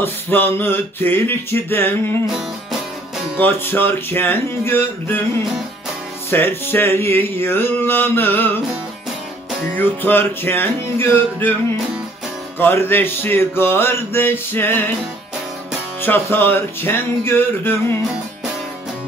Aslanı tilkiden kaçarken gördüm. Serçeyi yılanı yutarken gördüm Kardeşi kardeşe çatarken gördüm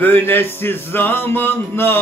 Böylesi zamana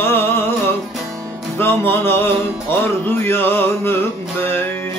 zamana arduyanım ben.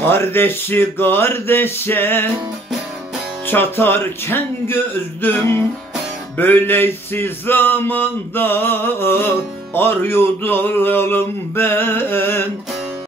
Kardeşi kardeşe çatarken gözdüm Böylesi zamanda arıyordum ben